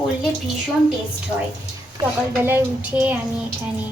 করলে ভীষণ টেস্ট হয়। সকালবেলায় উঠে আমি এখানে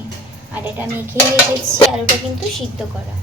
আটাটা মেখে রেখেছি আর ওটা কিন্তু সিদ্ধ করা।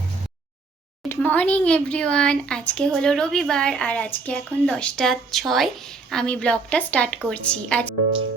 গুড মর্নিং এভরিওয়ান আজকে হলো রবিবার আর আজকে এখন দশটা ছয়। আমি ব্লগটা স্টার্ট করছি। আজ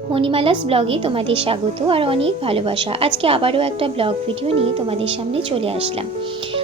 মণিমালাস ব্লগে তোমাদের স্বাগত আর অনেক ভালোবাসা। আজকে আবারও একটা ব্লগ ভিডিও নিয়ে তোমাদের সামনে চলে আসলাম।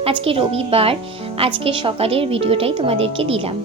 আজকে রবিবার, আজকে সকালের ভিডিওটাই তোমাদেরকে দিলাম।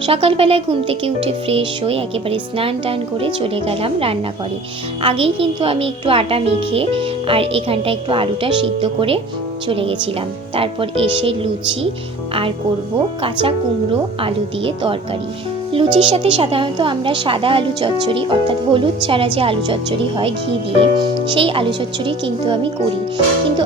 সকালবেলায় ঘুম থেকে উঠে ফ্রেশ হয়ে একেবারে স্নান টান করে চলে গেলাম রান্নাঘরে। আগেই কিন্তু আমি একটু আটা মেখে আর এখানটা একটু আলুটা সিদ্ধ করে চলে গেছিলাম। তারপর এসে লুচি আর করব কাঁচা কুমড়ো, আলু দিয়ে তরকারি। লুচির সাথে সাধারণত আমরা সাদা আলু চচ্চড়ি, অর্থাৎ হলুদ ছাড়া যে আলু চচ্চড়ি হয়, ঘি দিয়ে, সেই আলু চচ্চড়ি কিন্তু আমি করি। কিন্তু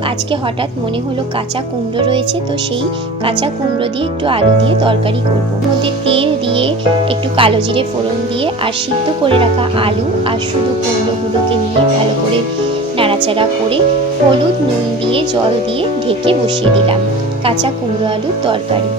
আজকে হঠাৎ মনে হলো কাঁচা কুমড়ো রয়েছে, তো সেই কাঁচা কুমড়ো দিয়ে একটু আলু দিয়ে তরকারি করব। মধ্যে তেল দিয়ে একটু কালো জিরে ফোড়ন দিয়ে, আর সিদ্ধ করে রাখা আলু আর শুধু কুমড়োগুলোকে নিয়ে ভালো করে নাড়াচাড়া করে হলুদ নুন দিয়ে, জল দিয়ে ঢেকে বসিয়ে দিলাম। কাঁচা কুমড়ো আলুর তরকারি।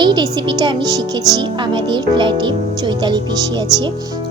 এই রেসিপিটা আমি শিখেছি আমাদের ফ্ল্যাটে চৈতালি পিসি আছে।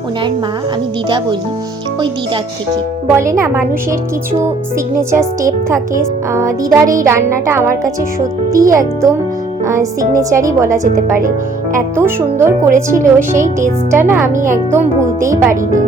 ওনার মা, আমি দিদা বলি, ওই দিদার থেকে। বলে না, মানুষের কিছু সিগনেচার স্টেপ থাকে। দিদার এই রান্নাটা আমার কাছে সত্যিই একদম সিগনেচারই বলা যেতে পারে। এত সুন্দর করেছিল, সেই টেস্টটা না আমি একদম ভুলতেই পারিনি।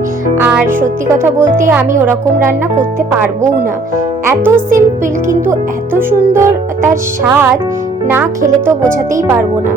আর সত্যি কথা বলতে, আমি ওরকম রান্না করতে পারবোও না। এত সিম্পল কিন্তু এত সুন্দর তার স্বাদ, না খেলে তো বোঝাতেই পারব না।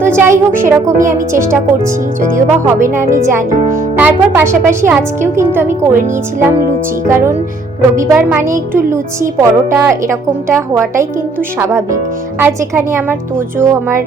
তো যাই হোক, সেরকমই আমি চেষ্টা করছি, যদিও বা হবে না, আমি জানি। তারপর পাশাপাশি আজকেও কিন্তু আমি করে নিয়েছিলাম লুচি, কারণ রবিবার মানে একটু লুচি, পরোটা এরকমটা হওয়াটাই কিন্তু স্বাভাবিক। আর যেখানে আমার তোজো, আমার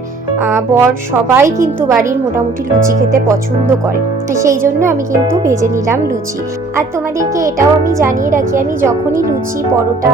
বর সবাই কিন্তু বাড়ির মোটামুটি লুচি খেতে পছন্দ করে। সেই জন্য আমি কিন্তু ভেজে নিলাম লুচি। আর তোমাদেরকে এটাও আমি জানিয়ে রাখি, আমি যখনই লুচি, পরোটা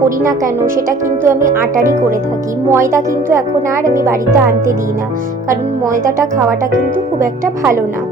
করি না কেন, সেটা কিন্তু আমি আটারই করে থাকি। ময়দা কিন্তু এখন আর আমি বাড়িতে আনতে দিই না, কারণ ময়দাটা খাওয়াটা কিন্তু খুব একটা ভালো না।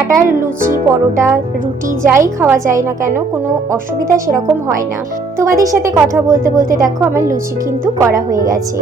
আটার লুচি পরোটা, রুটি যাই খাওয়া যায় না কেন, কোনো অসুবিধা সেরকম হয় না। তোমাদের সাথে কথা বলতে বলতে দেখো আমার লুচি কিন্তু করা হয়ে গেছে।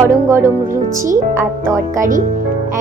গরম গরম রুচি আর তরকারি।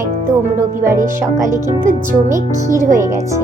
একদম রবিবারের সকালে কিন্তু জমে ক্ষীর হয়ে গেছে।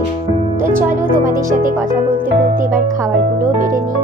তো চলো তোমাদের সাথে কথা বলতে বলতে এবার খাবারগুলোও বেড়ে নিই।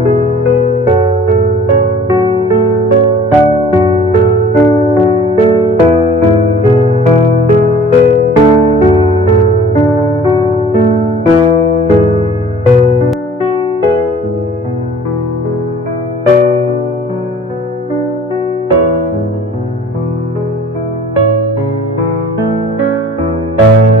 আজকে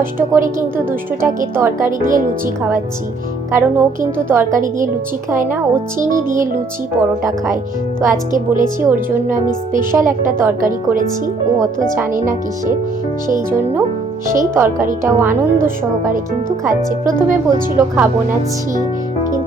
কষ্ট করে কিন্তু দুষ্টটাকে তরকারি দিয়ে লুচি খাওয়াচ্ছি। কারণ ও কিন্তু তরকারি দিয়ে লুচি খায় না, ও চিনি দিয়ে লুচি পরোটা খায়। তো আজকে বলেছি ওর জন্য আমি স্পেশাল একটা তরকারি করেছি, ও অত জানে না কিসের। সেই জন্য সেই তরকারিটা ও আনন্দ সহকারে কিন্তু খাচ্ছে। প্রথমে বলছিল, খাব না, ছি।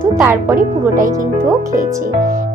কিন্তু তারপরে পুরোটাই কিন্তু ও খেয়েছে।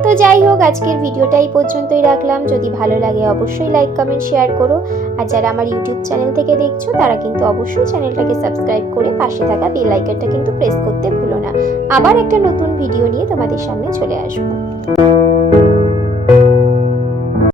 তো যাই হোক, আজকের ভিডিওটা এই পর্যন্তই রাখলাম। যদি ভালো লাগে অবশ্যই লাইক কমেন্ট শেয়ার করো। আর যারা আমার ইউটিউব চ্যানেল থেকে দেখছ, তারা কিন্তু অবশ্যই চ্যানেলটাকে সাবস্ক্রাইব করে পাশে থাকা বেল আইকনটা কিন্তু প্রেস করতে ভুলো না। আবার একটা নতুন ভিডিও নিয়ে তোমাদের সামনে চলে আসব।